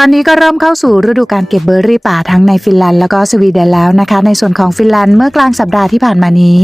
ตอนนี้ก็เริ่มเข้าสู่ฤดูการเก็บเบอร์รี่ป่าทั้งในฟินแลนด์แล้วก็สวีเดนแล้วนะคะ ในส่วนของฟินแลนด์เมื่อกลางสัปดาห์ที่ผ่านมานี้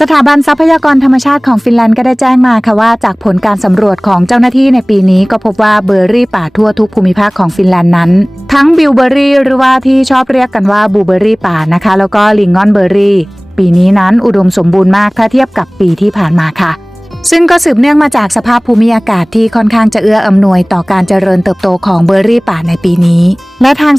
สถาบันทรัพยากรธรรมชาติของฟินแลนด์ก็ได้แจ้งมาค่ะว่าจากผลการสำรวจของเจ้าหน้าที่ในปีนี้ก็พบว่าเบอร์รี่ป่าทั่วทุกภูมิภาคของฟินแลนด์นั้น ทั้งบิลเบอร์รี่หรือว่าที่ชอบเรียกกันว่าบูเบอร์รี่ป่านะคะ แล้วก็ลิงงอนเบอร์รี่ปีนี้นั้นอุดมสมบูรณ์มากถ้าเทียบกับปีที่ผ่านมาค่ะ ซึ่งก็สืบเนื่องมาจากสภาพภูมิอากาศที่ค่อนข้างจะเอื้ออำนวยต่อการเจริญเติบโตของเบอร์รี่ป่าในปีนี้ และทาง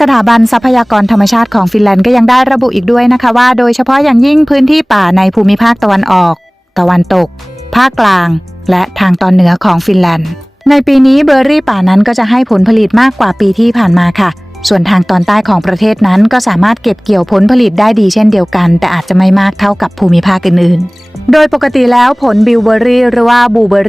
สถาบันทรัพยากรธรรมชาติของฟินแลนด์ก็ยังได้ระบุอีกด้วยนะคะว่าโดยเฉพาะอย่างยิ่งพื้นที่ป่าในภูมิภาคตะวันออก ตะวันตก ภาคกลาง และทางตอนเหนือของฟินแลนด์ ในปีนี้เบอร์รี่ป่านั้นก็จะให้ผลผลิตมากกว่าปีที่ผ่านมาค่ะ ส่วนทางตอนใต้ของประเทศนั้นก็สามารถเก็บเกี่ยวผลผลิตได้ดีเช่นเดียวกัน แต่อาจจะไม่มากเท่ากับภูมิภาคอื่นๆ โดยปกติแล้วผลบิลเบอร์รี่หรือว่าบูเบอร์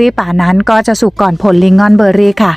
รี่ป่านั้นก็จะสุกก่อนผลลิงงอนเบอร์รี่ค่ะ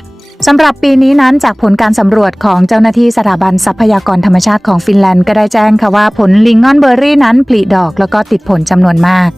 สำหรับปีนี้นั้นจากผลการสำรวจของเจ้าหน้าที่สถาบันทรัพยากรธรรมชาติของฟินแลนด์ก็ได้แจ้งค่ะว่าผลลิงงอนเบอร์รี่นั้นผลิดอกแล้วก็ติดผลจำนวนมาก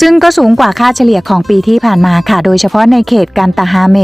ซึ่งก็สูงกว่าค่าเฉลี่ยของปีที่ผ่านมาค่ะ โดยเฉพาะในเขตกันตาฮาเม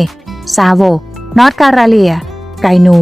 ซาโวนอร์ทการาเลีย ไกนู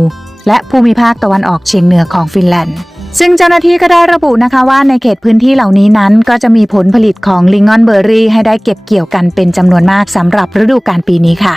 และภูมิภาคตะวันออกเฉียงเหนือของฟินแลนด์ซึ่งเจ้าหน้าที่ก็ได้ระบุนะคะว่าในเขตพื้นที่เหล่านี้นั้น ก็จะมีผลผลิตของลิงงอนเบอร์รี่ให้ได้เก็บเกี่ยวกันเป็นจำนวนมากสำหรับฤดูกาลปีนี้ค่ะ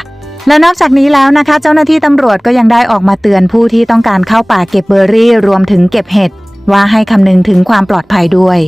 และนอกจากนี้แล้วนะคะ เจ้าหน้าที่ตำรวจก็ยังได้ออกมาเตือนผู้ที่ต้องการเข้าป่าเก็บเบอร์รี่ รวมถึงเก็บเห็ดว่าให้คำนึงถึงความปลอดภัยด้วย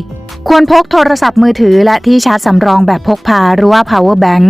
ควรพกโทรศัพท์มือถือและที่ชาร์จสำรองแบบพกพาหรือว่า power bank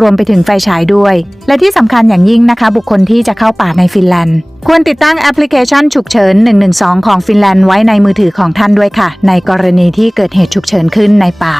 รวมไปถึงไฟฉายด้วย และที่สำคัญอย่างยิ่งนะคะ บุคคลที่จะเข้าป่าในฟินแลนด์ควรติดตั้งแอปพลิเคชันฉุกเฉิน 112 ของฟินแลนด์ไว้ในมือถือของท่านด้วยค่ะ ในกรณีที่เกิดเหตุฉุกเฉินขึ้นในป่า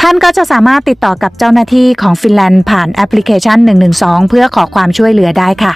ท่านก็จะสามารถติดต่อกับเจ้าหน้าที่ของฟินแลนด์ผ่านแอปพลิเคชัน 112 เพื่อขอความช่วยเหลือได้ค่ะ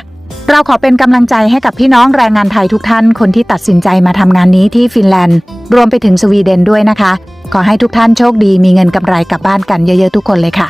เราขอเป็นกำลังใจให้กับพี่น้องแรงงานไทยทุกท่านคนที่ตัดสินใจมาทำงานนี้ที่ฟินแลนด์ รวมไปถึงสวีเดนด้วยนะคะ ขอให้ทุกท่านโชคดีมีเงินกำไรกลับบ้านกันเยอะๆทุกคนเลยค่ะ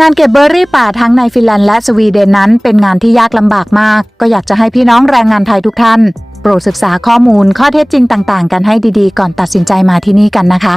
งานเก็บเบอร์รี่ป่าทั้งในฟินแลนด์และสวีเดนนั้น เป็นงานที่ยากลำบากมาก ก็อยากจะให้พี่น้องแรงงานไทยทุกท่าน โปรดศึกษาข้อมูลข้อเท็จจริงต่าง ๆ กันให้ดีๆ ก่อนตัดสินใจมาที่นี่กันนะคะ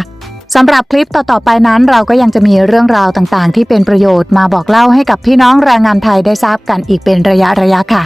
สำหรับคลิปต่อ ๆ ไปนั้นเราก็ยังจะมีเรื่องราวต่างๆ ที่เป็นประโยชน์มาบอกเล่าให้กับพี่น้องแรงงานไทยได้ทราบกันอีกเป็นระยะระยะๆค่ะ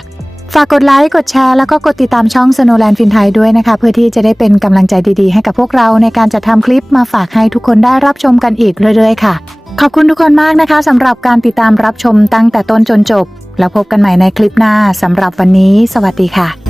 ฝากกดไลค์กดแชร์แล้วก็กดติดตามช่อง Snowland ฟินไทยด้วยนะคะ เพื่อที่จะได้เป็นกำลังใจดีๆ ให้กับพวกเราในการจัดทำคลิปมาฝากให้ทุกคนได้รับชมกันอีกเรื่อยๆ ค่ะ ขอบคุณทุกคนมากนะคะสำหรับการติดตามรับชมตั้งแต่ต้นจนจบ แล้วพบกันใหม่ในคลิปหน้าสำหรับวันนี้ สวัสดีค่ะ